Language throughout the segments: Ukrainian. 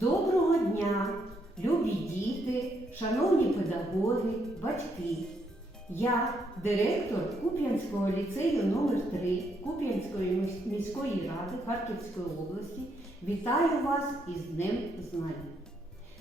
Доброго дня, любі діти, шановні педагоги, батьки. Я, директор Куп'янського ліцею номер 3 Куп'янської міської ради Харківської області, вітаю вас із Днем Знань.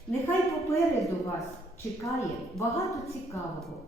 Нехай попереду вас чекає багато цікавого.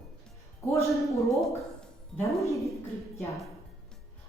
Кожен урок дарує відкриття,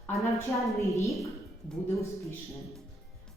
а навчальний рік буде успішним.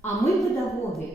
А ми, педагоги,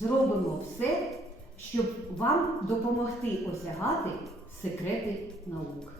зробимо все, щоб вам допомогти осягати секрети наук.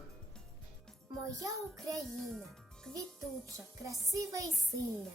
Моя Україна квітуча, красива і сильна,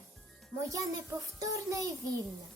моя неповторна і вільна.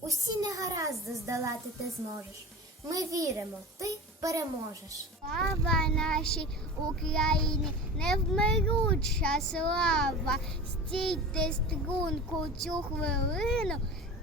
Усі негаразди здолати ти зможеш. Ми віримо, ти переможеш. Слава нашій Україні, невмируча слава, стійте струнку цю хвилину,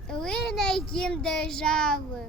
лине їм держави.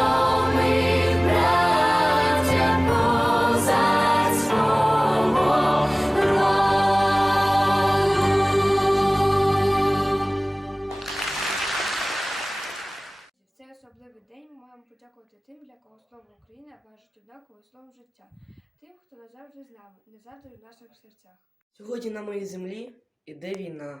Сьогодні на моїй землі іде війна.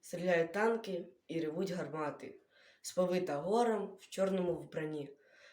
Стріляють танки і ревуть гармати. Сповита горем в чорному вбранні.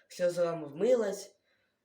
Сльозами вмилась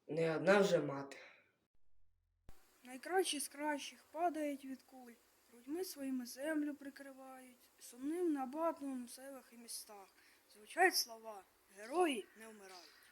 не одна вже мати. Найкращі з кращих падають від куль, грудьми своїми землю прикривають, сумним набатом у селах і містах. Звучать слова Герої не вмирають.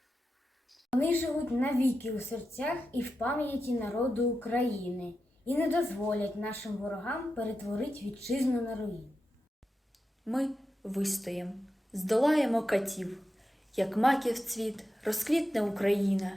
Вони живуть навіки у серцях і в пам'яті народу України і не дозволять нашим ворогам перетворити вітчизну на руїн. Ми вистоїм, здолаємо катів, як маків цвіт, розквітне Україна.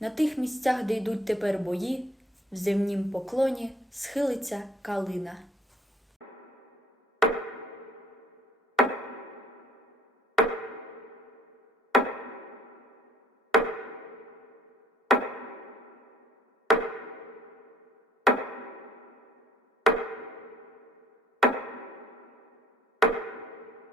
На тих місцях, де йдуть тепер бої, в земнім поклоні схилиться калина.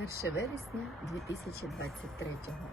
Перше вересня 2023-го.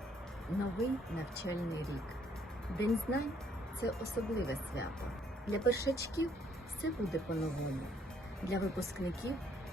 Новий навчальний рік. День знань це особливе свято. Для першачків все буде по-новому. Для випускників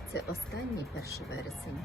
це останній 1 вересень.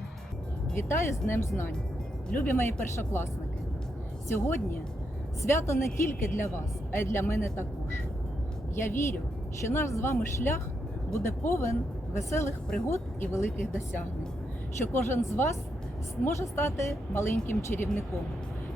Вітаю з Днем Знань, любі мої першокласники. Сьогодні свято не тільки для вас, а й для мене також. Я вірю, що наш з вами шлях буде повен веселих пригод і великих досягнень, що кожен з вас зможе стати маленьким чарівником,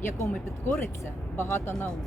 якому підкориться багато наук.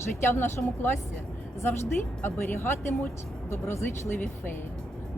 Життя в нашому класі завжди оберігатимуть доброзичливі феї,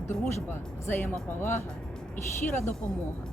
дружба, взаємоповага і щира допомога.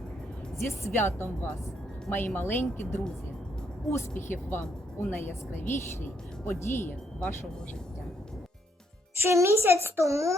Зі святом вас, мої маленькі друзі! Успіхів вам у найяскравішій події вашого життя! Ще місяць тому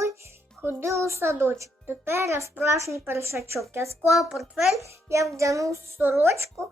ходив у садочок. Тепер я справжній першачок. Я склав портфель, я вдягнув сорочку,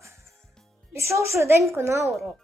пішов швиденько на урок.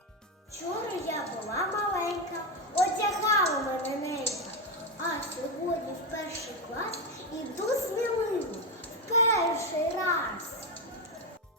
Вчора я була маленька, одягала мене ненька, а сьогодні в перший клас іду сміливо в перший раз.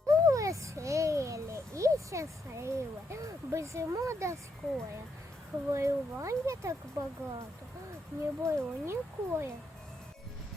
У веселі і щасливе, безимо до скоя. Хвилювання так багато, не було ніколи.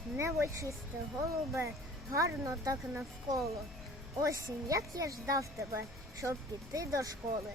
Небо чисте, голубе, гарно так навколо. Осінь, як я ждав тебе, щоб піти до школи.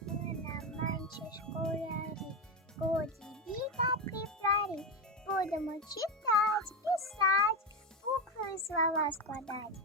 Ми на менші школярі, годі біга при. Будемо читати, писати, букви слова складати.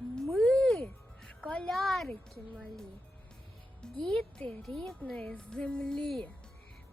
Ми школярики малі, діти рідної землі.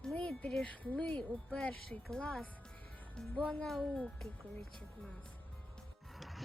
Ми прийшли у перший клас, бо науки кличуть нас.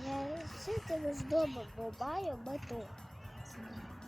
Я житиму з дому, бо маю мету.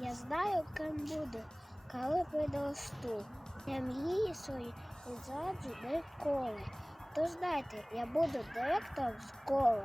Я знаю, ким буду, коли підросту. Я мрії свої не зраджу ніколи. Тож знайте, я буду директором школи.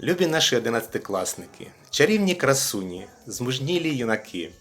Любі наші одинадцятикласники, чарівні красуні, змужнілі юнаки.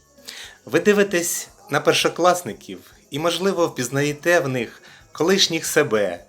Ви дивитесь на першокласників і, можливо, впізнаєте в них колишніх себе,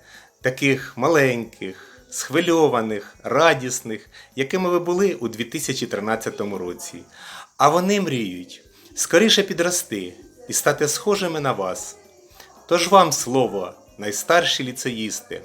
таких маленьких, схвильованих, радісних, якими ви були у 2013 році. А вони мріють скоріше підрости і стати схожими на вас. Тож вам слово, найстарші ліцеїсти.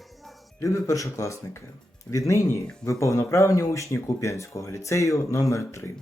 Любі першокласники, віднині ви повноправні учні Куп'янського ліцею номер 3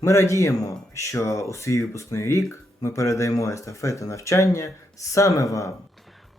Ми радіємо, що у свій випускний рік ми передаємо естафету навчання саме вам.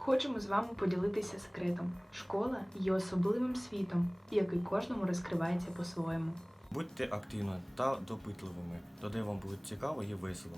Хочемо з вами поділитися секретом. Школа є особливим світом, який кожному розкривається по-своєму. Будьте активними та допитливими, тоді вам буде цікаво і весело.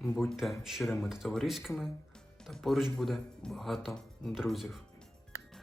Будьте щирими та товариськими, та поруч буде багато друзів.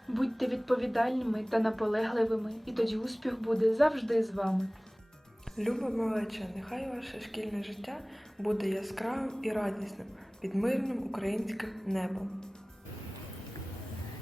Будьте відповідальними та наполегливими, і тоді успіх буде завжди з вами. Люба малеча, нехай ваше шкільне життя буде яскравим і радісним під мирним українським небом.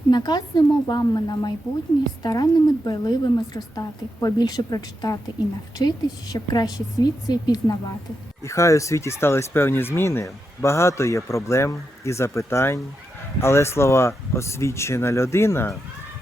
Наказуємо вам на майбутнє старанними дбайливими зростати, побільше прочитати і навчитись, щоб краще світ цей пізнавати. І хай у світі стались певні зміни, багато є проблем і запитань, але слова освічена людина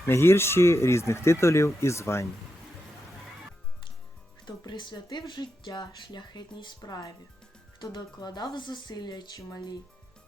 не гірші різних титулів і звань. Хто присвятив життя шляхетній справі, хто докладав зусилля чималі,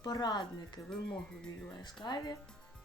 порадники вимогливі й ласкаві,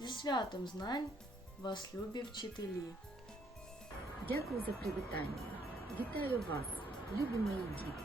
зі святом знань вас любі вчителі. Дякую за привітання. Вітаю вас, любі мої діти.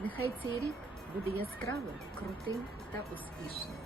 Нехай цей рік буде яскравим, крутим та успішним.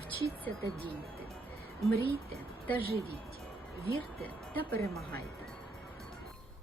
Вчіться та дійте, мрійте та живіть, вірте та перемагайте.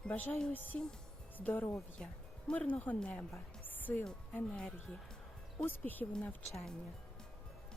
Бажаю усім здоров'я, мирного неба, сил, енергії, успіхів у навчанні.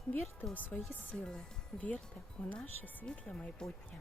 Вірте у свої сили, вірте у наше світле майбутнє.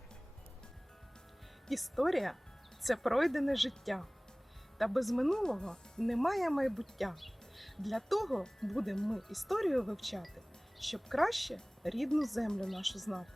Історія це пройдене життя. Та без минулого немає майбуття. Для того будемо ми історію вивчати, щоб краще рідну землю нашу знати.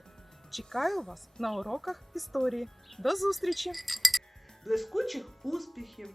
Чекаю вас на уроках історії. До зустрічі! блискучих успіхів,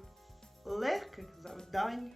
легких завдань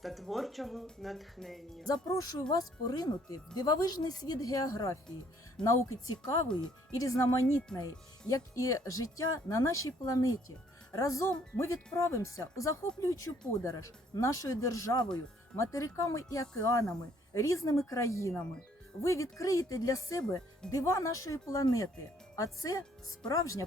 та творчого натхнення. Запрошую вас поринути в дивовижний світ географії, науки цікавої і різноманітної, як і життя на нашій планеті. Разом ми відправимося у захоплюючу подорож нашою державою, материками і океанами, різними країнами. Ви відкриєте для себе дива нашої планети, а це справжня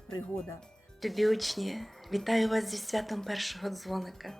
пригода. Любі учні, вітаю вас зі святом першого дзвоника.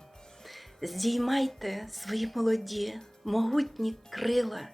Здіймайте свої молоді, могутні крила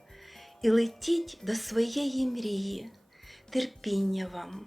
і летіть до своєї мрії, терпіння вам,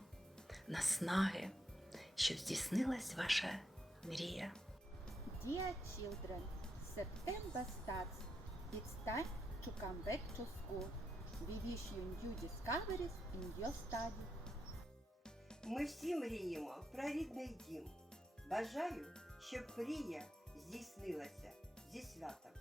наснаги, щоб здійснилась ваша мрія. Dear children, September starts. It's time to come back to school. We wish you new discoveries in your study. Ми всі мріємо про рідний дім. Бажаю, щоб мрія здійснилася зі святом.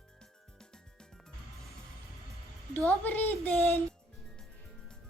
Добрий день!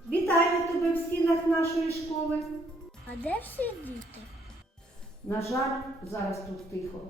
Вітаю тебе в стінах нашої школи. А де всі діти? На жаль, зараз тут тихо.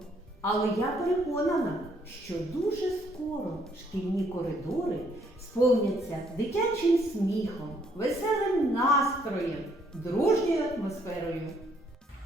Але я переконана, що дуже скоро шкільні коридори сповняться дитячим сміхом, веселим настроєм, дружньою атмосферою.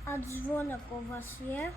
А дзвоник у вас є?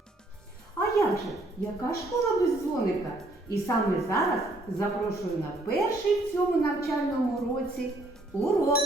А як же, яка школа без дзвоника? І саме зараз запрошую на перший в цьому навчальному році урок.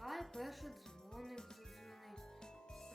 Хай перший дзвоник задзвонить,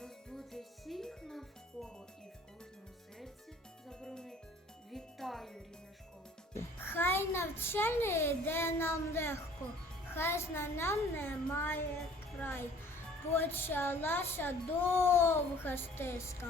розбуде всіх навколо і в кожному серці заборонить. Вітаю, рідна школа! Хай навчання йде нам легко, хай знанням немає край. Почалася довга стежка,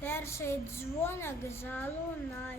перший дзвоник залунай.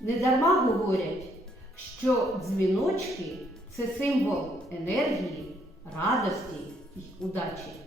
Недарма говорять, що дзвіночки це символ енергії, радості і удачі.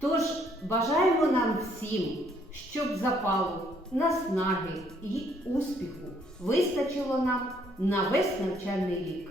Тож бажаємо нам всім, щоб запалу, наснаги і успіху вистачило нам на весь навчальний рік.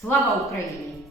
Слава Україні!